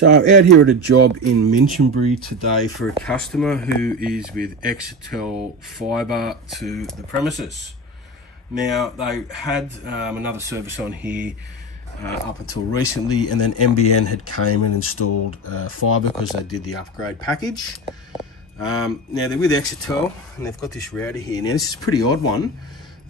So I'm out here at a job in Minchinbury today for a customer who is with Exetel fibre to the premises. Now they had um, another service on here uh, up until recently and then NBN had came and installed uh, fibre because they did the upgrade package. Um, now they're with Exetel and they've got this router here. Now this is a pretty odd one.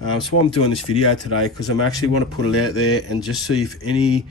Um, so I'm doing this video today because I'm actually want to put it out there and just see if any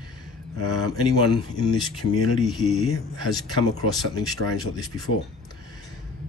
um, anyone in this community here has come across something strange like this before.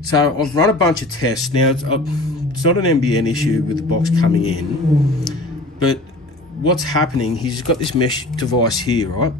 So I've run a bunch of tests. Now, it's, uh, it's not an NBN issue with the box coming in, but what's happening, he's got this mesh device here, right?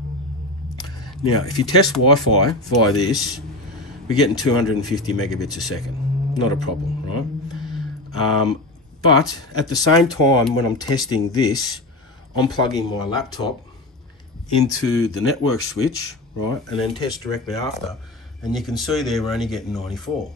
Now, if you test Wi-Fi via this, we're getting 250 megabits a second. Not a problem, right? Um, but at the same time, when I'm testing this, I'm plugging my laptop into the network switch, right, and then test directly after. And you can see there we're only getting 94.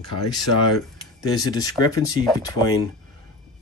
Okay, so there's a discrepancy between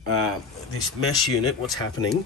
uh, this mesh unit, what's happening.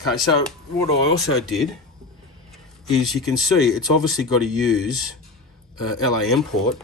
Okay, so what I also did is you can see it's obviously got to use a LAN port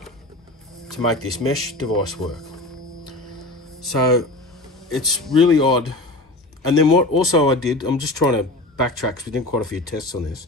to make this mesh device work. So it's really odd. And then what also I did, I'm just trying to backtrack we did quite a few tests on this.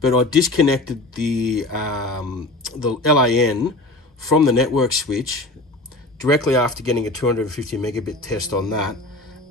But I disconnected the um, the LAN from the network switch directly after getting a 250 megabit test on that,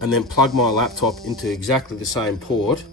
and then plugged my laptop into exactly the same port,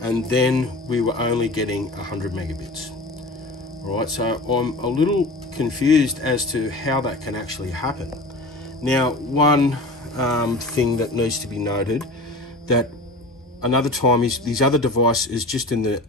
and then we were only getting 100 megabits. All right, so I'm a little confused as to how that can actually happen. Now, one um, thing that needs to be noted that another time is these other device is just in the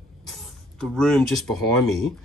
the room just behind me.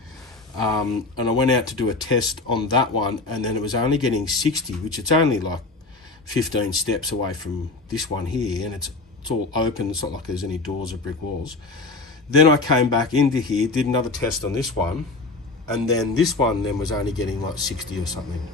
Um, and I went out to do a test on that one and then it was only getting 60 which it's only like 15 steps away from this one here and it's it's all open. It's not like there's any doors or brick walls. Then I came back into here did another test on this one and then this one then was only getting like 60 or something.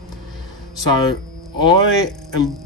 So I am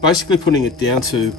basically putting it down to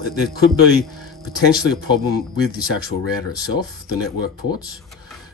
there could be potentially a problem with this actual router itself, the network ports.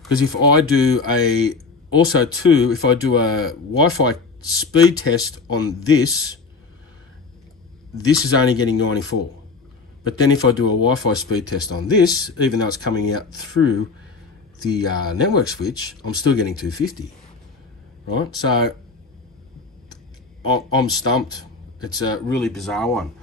Because if I do a, also too, if I do a Wi-Fi speed test on this, this is only getting 94. But then if I do a Wi-Fi speed test on this, even though it's coming out through the uh, network switch, I'm still getting 250, right? So I'm stumped. It's a really bizarre one.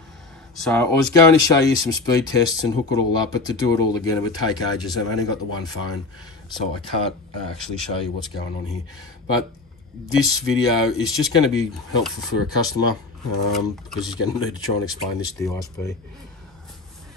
So I was going to show you some speed tests and hook it all up, but to do it all again, it would take ages. I've only got the one phone, so I can't uh, actually show you what's going on here. But this video is just going to be helpful for a customer um, because he's going to need to try and explain this to the ISP.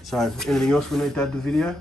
So, anything else we need to add to the video?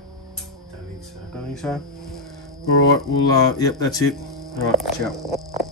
Don't think so. Don't think so? All right, well, uh, yep, that's it. All right, ciao.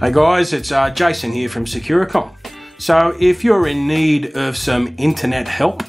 Hey guys, it's uh, Jason here from Secure A Com. So if you're in need of some internet help,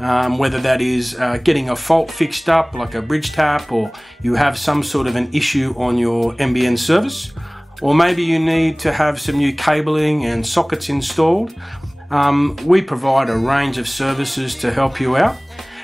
um, whether that is uh, getting a fault fixed up like a bridge tap or you have some sort of an issue on your NBN service, or maybe you need to have some new cabling and sockets installed, um, we provide a range of services to help you out.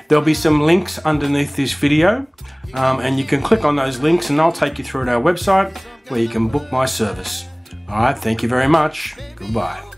There'll be some links underneath this video um, and you can click on those links and I'll take you through to our website where you can book my service. All right, thank you very much. Goodbye.